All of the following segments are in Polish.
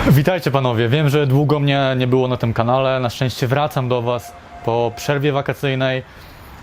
Witajcie panowie, wiem, że długo mnie nie było na tym kanale, na szczęście wracam do was po przerwie wakacyjnej.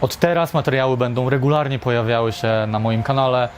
Od teraz materiały będą regularnie pojawiały się na moim kanale.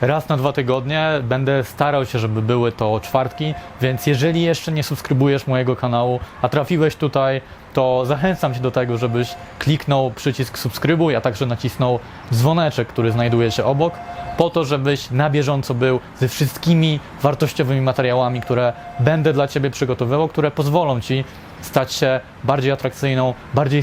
Raz na dwa tygodnie będę starał się, żeby były to czwartki, więc jeżeli jeszcze nie subskrybujesz mojego kanału, a trafiłeś tutaj, to zachęcam Cię do tego, żebyś kliknął przycisk subskrybuj, a także nacisnął dzwoneczek, który znajduje się obok, po to, żebyś na bieżąco był ze wszystkimi wartościowymi materiałami, które będę dla Ciebie przygotowywał, które pozwolą Ci stać się bardziej atrakcyjną, bardziej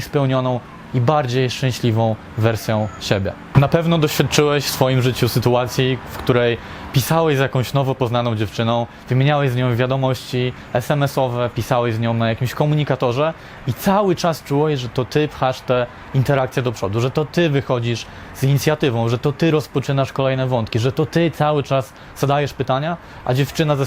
spełnioną i bardziej szczęśliwą wersją siebie. Na pewno doświadczyłeś w swoim życiu sytuacji, w której pisałeś z jakąś nowo poznaną dziewczyną, wymieniałeś z nią wiadomości SMS-owe, pisałeś z nią na jakimś komunikatorze i cały czas czułeś, że to ty pchasz te interakcje do przodu, że to ty wychodzisz z inicjatywą, że to ty rozpoczynasz kolejne wątki, że to ty cały czas zadajesz pytania, a dziewczyna ze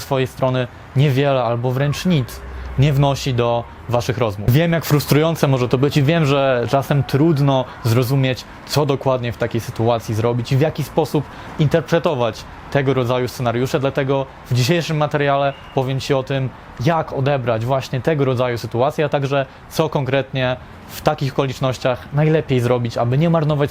swojej strony niewiele albo wręcz nic nie wnosi do waszych rozmów. Wiem, jak frustrujące może to być i wiem, że czasem trudno zrozumieć, co dokładnie w takiej sytuacji zrobić i w jaki sposób interpretować tego rodzaju scenariusze. Dlatego w dzisiejszym materiale powiem Ci o tym, jak odebrać właśnie tego rodzaju sytuacje, a także co konkretnie w takich okolicznościach najlepiej zrobić, aby nie marnować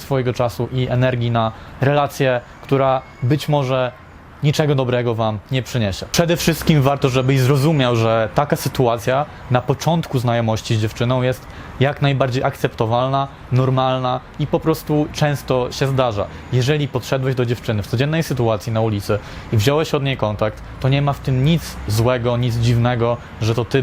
swojego czasu i energii na relację, która być może niczego dobrego Wam nie przyniesie. Przede wszystkim warto, żebyś zrozumiał, że taka sytuacja na początku znajomości z dziewczyną jest jak najbardziej akceptowalna, normalna i po prostu często się zdarza. Jeżeli podszedłeś do dziewczyny w codziennej sytuacji na ulicy i wziąłeś od niej kontakt, to nie ma w tym nic złego, nic dziwnego, że to Ty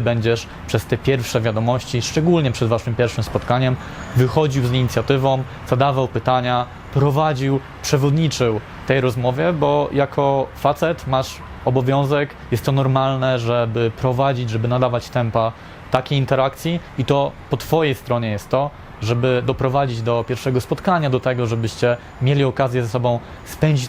będziesz przez te pierwsze wiadomości, szczególnie przed Waszym pierwszym spotkaniem, wychodził z inicjatywą, zadawał pytania, prowadził, przewodniczył tej rozmowie, bo jako facet masz obowiązek, jest to normalne, żeby prowadzić, żeby nadawać tempa takiej interakcji i to po Twojej stronie jest to, żeby doprowadzić do pierwszego spotkania, do tego, żebyście mieli okazję ze sobą spędzić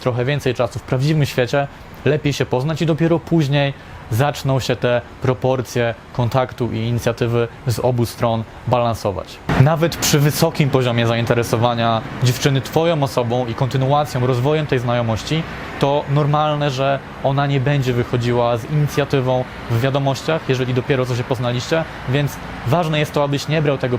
trochę więcej czasu w prawdziwym świecie, lepiej się poznać i dopiero później zaczną się te proporcje kontaktu i inicjatywy z obu stron balansować. Nawet przy wysokim poziomie zainteresowania dziewczyny Twoją osobą i kontynuacją, rozwojem tej znajomości, to normalne, że ona nie będzie wychodziła z inicjatywą w wiadomościach, jeżeli dopiero co się poznaliście, więc ważne jest to, abyś nie brał tego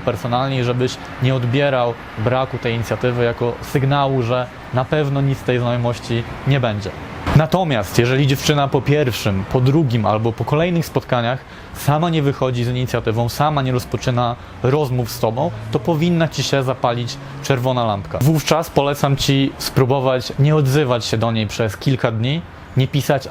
personalnie i żebyś nie odbierał braku tej inicjatywy jako sygnału, że na pewno nic z tej znajomości nie będzie. Natomiast jeżeli dziewczyna po pierwszym, po drugim albo po kolejnych spotkaniach sama nie wychodzi z inicjatywą, sama nie rozpoczyna rozmów z tobą, to powinna ci się zapalić czerwona lampka. Wówczas polecam ci spróbować nie odzywać się do niej przez kilka dni, nie pisać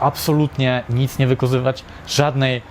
absolutnie nic, nie wykazywać żadnej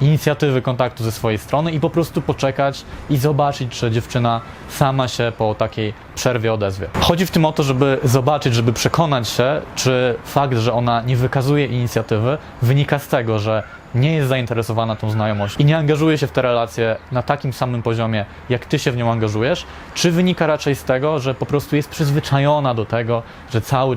inicjatywy kontaktu ze swojej strony i po prostu poczekać i zobaczyć, czy dziewczyna sama się po takiej przerwie odezwie. Chodzi w tym o to, żeby zobaczyć, żeby przekonać się, czy fakt, że ona nie wykazuje inicjatywy, wynika z tego, że nie jest zainteresowana tą znajomością i nie angażuje się w te relacje na takim samym poziomie, jak ty się w nią angażujesz, czy wynika raczej z tego, że po prostu jest przyzwyczajona do tego, że cały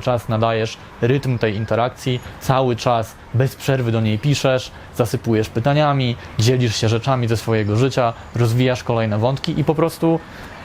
czas nadajesz rytm tej interakcji, cały czas bez przerwy do niej piszesz, zasypujesz pytaniami, dzielisz się rzeczami ze swojego życia, rozwijasz kolejne wątki i po prostu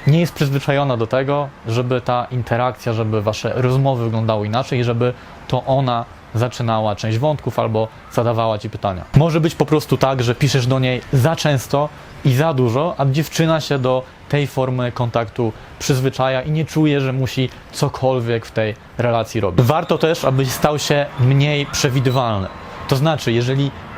nie jest przyzwyczajona do tego, żeby ta interakcja, żeby wasze rozmowy wyglądały inaczej, żeby to ona zaczynała część wątków albo zadawała ci pytania. Może być po prostu tak, że piszesz do niej za często i za dużo, a dziewczyna się do tej formy kontaktu przyzwyczaja i nie czuje, że musi cokolwiek w tej relacji robić. Warto też, abyś stał się mniej przewidywalny. To znaczy, jeżeli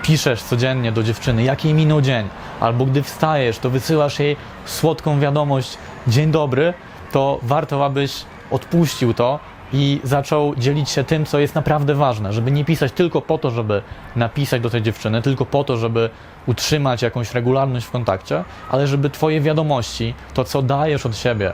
piszesz codziennie do dziewczyny, jaki minął dzień, albo gdy wstajesz, to wysyłasz jej słodką wiadomość, dzień dobry, to warto, abyś odpuścił to i zaczął dzielić się tym, co jest naprawdę ważne, żeby nie pisać tylko po to, żeby napisać do tej dziewczyny, tylko po to, żeby utrzymać jakąś regularność w kontakcie, ale żeby Twoje wiadomości, to co dajesz od siebie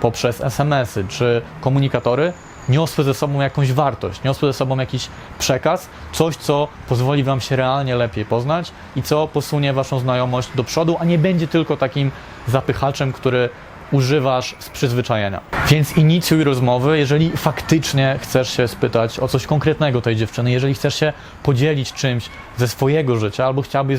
poprzez SMS-y czy komunikatory, niosły ze sobą jakąś wartość, niosły ze sobą jakiś przekaz, coś, co pozwoli Wam się realnie lepiej poznać i co posunie Waszą znajomość do przodu, a nie będzie tylko takim zapychaczem, który używasz z przyzwyczajenia. Więc inicjuj rozmowy, jeżeli faktycznie chcesz się spytać o coś konkretnego tej dziewczyny, jeżeli chcesz się podzielić czymś ze swojego życia albo chciałbyś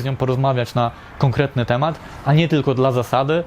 z nią porozmawiać na konkretny temat, a nie tylko dla zasady,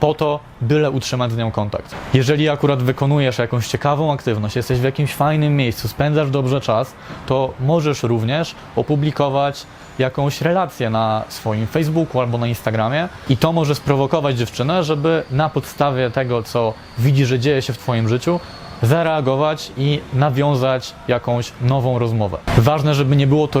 po to, byle utrzymać z nią kontakt. Jeżeli akurat wykonujesz jakąś ciekawą aktywność, jesteś w jakimś fajnym miejscu, spędzasz dobrze czas, to możesz również opublikować jakąś relację na swoim Facebooku albo na Instagramie i to może sprowokować dziewczynę, żeby na podstawie tego, co widzi, że dzieje się w Twoim życiu, zareagować i nawiązać jakąś nową rozmowę. Ważne, żeby nie było to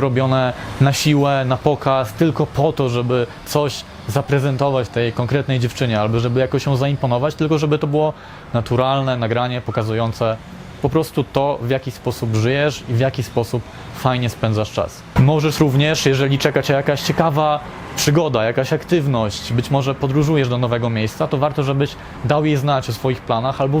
robione na siłę, na pokaz, tylko po to, żeby coś zaprezentować tej konkretnej dziewczynie, albo żeby jakoś ją zaimponować, tylko żeby to było naturalne nagranie pokazujące po prostu to, w jaki sposób żyjesz i w jaki sposób fajnie spędzasz czas. Możesz również, jeżeli czeka Cię jakaś ciekawa przygoda, jakaś aktywność, być może podróżujesz do nowego miejsca, to warto, żebyś dał jej znać o swoich planach albo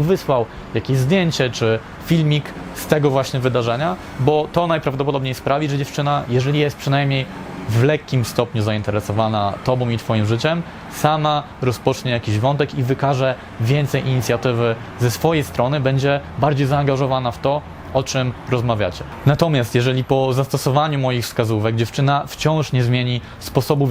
wysłał jakieś zdjęcie czy filmik z tego właśnie wydarzenia, bo to najprawdopodobniej sprawi, że dziewczyna, jeżeli jest przynajmniej w lekkim stopniu zainteresowana Tobą i Twoim życiem, sama rozpocznie jakiś wątek i wykaże więcej inicjatywy ze swojej strony, będzie bardziej zaangażowana w to, o czym rozmawiacie. Natomiast jeżeli po zastosowaniu moich wskazówek dziewczyna wciąż nie zmieni sposobu, w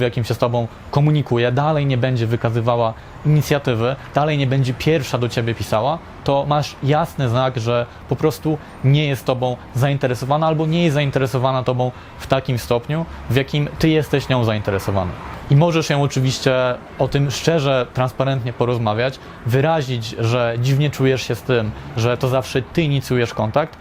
jakim się z Tobą komunikuje, dalej nie będzie wykazywała inicjatywy, dalej nie będzie pierwsza do Ciebie pisała, to masz jasny znak, że po prostu nie jest Tobą zainteresowana albo nie jest zainteresowana Tobą w takim stopniu, w jakim Ty jesteś nią zainteresowany. I możesz ją oczywiście o tym szczerze, transparentnie porozmawiać, wyrazić, że dziwnie czujesz się z tym, że to zawsze Ty inicjujesz kontakt.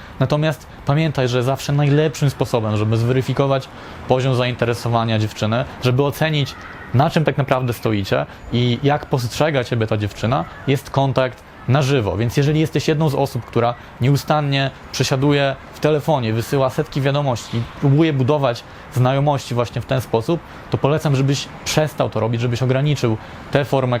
Natomiast pamiętaj, że zawsze najlepszym sposobem, żeby zweryfikować poziom zainteresowania dziewczyny, żeby ocenić, na czym tak naprawdę stoicie i jak postrzega Ciebie ta dziewczyna, jest kontakt na żywo. Więc jeżeli jesteś jedną z osób, która nieustannie przesiaduje w telefonie, wysyła setki wiadomości, próbuje budować znajomości właśnie w ten sposób, to polecam, żebyś przestał to robić, żebyś ograniczył tę formę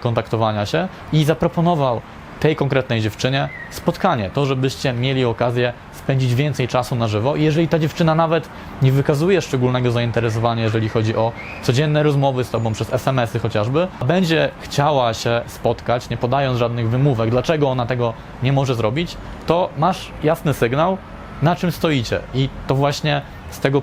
kontaktowania się i zaproponował tej konkretnej dziewczynie spotkanie, to żebyście mieli okazję spędzić więcej czasu na żywo. I jeżeli ta dziewczyna nawet nie wykazuje szczególnego zainteresowania, jeżeli chodzi o codzienne rozmowy z tobą przez SMS-y chociażby, a będzie chciała się spotkać, nie podając żadnych wymówek, dlaczego ona tego nie może zrobić, to masz jasny sygnał, na czym stoicie. I to właśnie z tego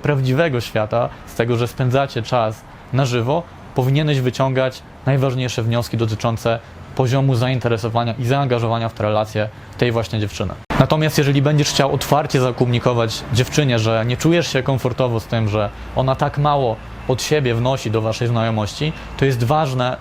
prawdziwego świata, z tego, że spędzacie czas na żywo, powinieneś wyciągać najważniejsze wnioski dotyczące poziomu zainteresowania i zaangażowania w tę relację tej właśnie dziewczyny. Natomiast jeżeli będziesz chciał otwarcie zakomunikować dziewczynie, że nie czujesz się komfortowo z tym, że ona tak mało od siebie wnosi do waszej znajomości, to jest ważne,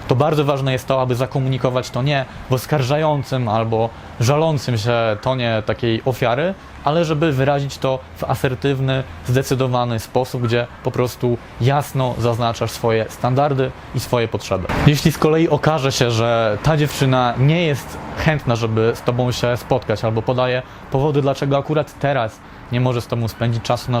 to bardzo ważne jest to, aby zakomunikować to nie w oskarżającym albo żalącym się tonie takiej ofiary, ale żeby wyrazić to w asertywny, zdecydowany sposób, gdzie po prostu jasno zaznaczasz swoje standardy i swoje potrzeby. Jeśli z kolei okaże się, że ta dziewczyna nie jest chętna, żeby z tobą się spotkać, albo podaje powody, dlaczego akurat teraz nie może z tobą spędzić czasu na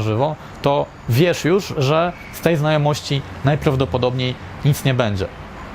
żywo, to wiesz już, że z tej znajomości najprawdopodobniej nic nie będzie.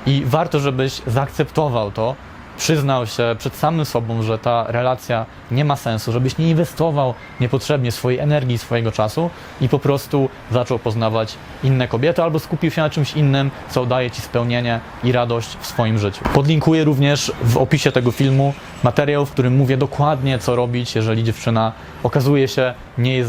I warto, żebyś zaakceptował to, przyznał się przed samym sobą, że ta relacja nie ma sensu, żebyś nie inwestował niepotrzebnie swojej energii, swojego czasu i po prostu zaczął poznawać inne kobiety albo skupił się na czymś innym, co daje ci spełnienie i radość w swoim życiu. Podlinkuję również w opisie tego filmu materiał, w którym mówię dokładnie, co robić, jeżeli dziewczyna okazuje się nie jest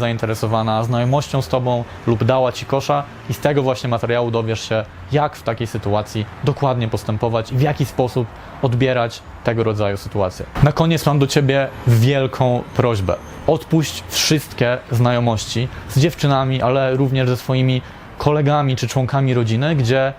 zainteresowana znajomością z tobą lub dała ci kosza i z tego właśnie materiału dowiesz się, jak w takiej sytuacji dokładnie postępować i w jaki sposób odbierać tego rodzaju sytuacje. Na koniec mam do Ciebie wielką prośbę. Odpuść wszystkie znajomości z dziewczynami, ale również ze swoimi kolegami czy członkami rodziny, gdzie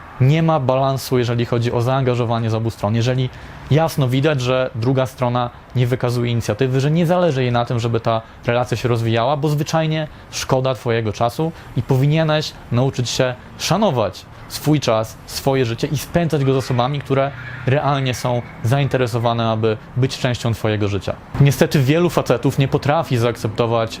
nie ma balansu, jeżeli chodzi o zaangażowanie z obu stron. Jeżeli jasno widać, że druga strona nie wykazuje inicjatywy, że nie zależy jej na tym, żeby ta relacja się rozwijała, bo zwyczajnie szkoda Twojego czasu i powinieneś nauczyć się szanować swój czas, swoje życie i spędzać go z osobami, które realnie są zainteresowane, aby być częścią Twojego życia. Niestety wielu facetów nie potrafi zaakceptować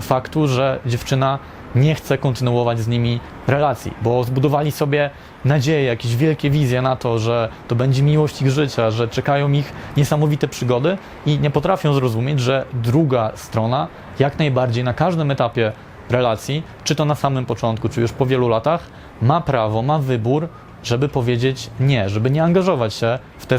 faktu, że dziewczyna nie chce kontynuować z nimi relacji, bo zbudowali sobie nadzieję, jakieś wielkie wizje na to, że to będzie miłość ich życia, że czekają ich niesamowite przygody i nie potrafią zrozumieć, że druga strona jak najbardziej na każdym etapie relacji, czy to na samym początku, czy już po wielu latach, ma prawo, ma wybór, żeby powiedzieć nie, żeby nie angażować się w tę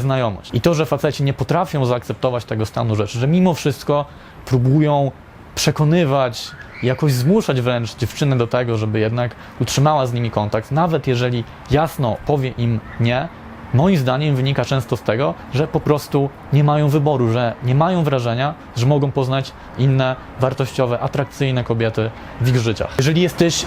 znajomość. I to, że faceci nie potrafią zaakceptować tego stanu rzeczy, że mimo wszystko próbują przekonywać, jakoś zmuszać wręcz dziewczynę do tego, żeby jednak utrzymała z nimi kontakt, nawet jeżeli jasno powie im nie, moim zdaniem wynika często z tego, że po prostu nie mają wyboru, że nie mają wrażenia, że mogą poznać inne wartościowe, atrakcyjne kobiety w ich życiach. Jeżeli jesteś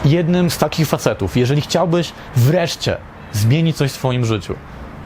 jednym z takich facetów, jeżeli chciałbyś wreszcie zmienić coś w swoim życiu,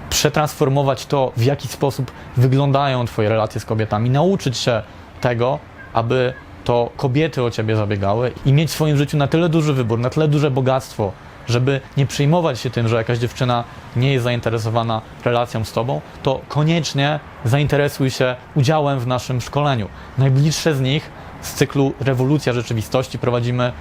przetransformować to, w jaki sposób wyglądają Twoje relacje z kobietami, nauczyć się tego, aby to kobiety o Ciebie zabiegały i mieć w swoim życiu na tyle duży wybór, na tyle duże bogactwo, żeby nie przejmować się tym, że jakaś dziewczyna nie jest zainteresowana relacją z Tobą, to koniecznie zainteresuj się udziałem w naszym szkoleniu. Najbliższe z nich z cyklu Rewolucja Rzeczywistości prowadzimy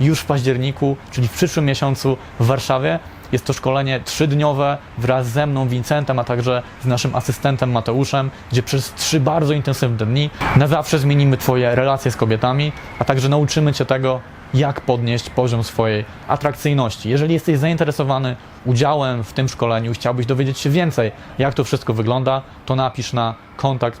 już w październiku, czyli w przyszłym miesiącu w Warszawie. Jest to szkolenie trzydniowe wraz ze mną, Vincentem, a także z naszym asystentem Mateuszem, gdzie przez trzy bardzo intensywne dni na zawsze zmienimy Twoje relacje z kobietami, a także nauczymy Cię tego, jak podnieść poziom swojej atrakcyjności. Jeżeli jesteś zainteresowany udziałem w tym szkoleniu, chciałbyś dowiedzieć się więcej, jak to wszystko wygląda, to napisz na kontakt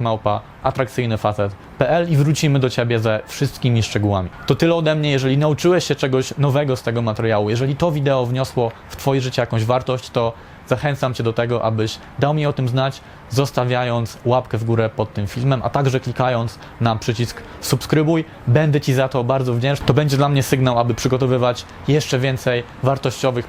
małpa atrakcyjnyfacet.pl i wrócimy do Ciebie ze wszystkimi szczegółami. To tyle ode mnie. Jeżeli nauczyłeś się czegoś nowego z tego materiału, jeżeli to wideo wniosło w Twoje życie jakąś wartość, to zachęcam Cię do tego, abyś dał mi o tym znać, zostawiając łapkę w górę pod tym filmem, a także klikając na przycisk subskrybuj. Będę Ci za to bardzo wdzięczny. To będzie dla mnie sygnał, aby przygotowywać jeszcze więcej wartościowych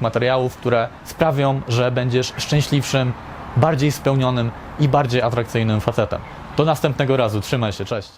materiałów, które sprawią, że będziesz szczęśliwszym, bardziej spełnionym i bardziej atrakcyjnym facetem. Do następnego razu. Trzymaj się, cześć.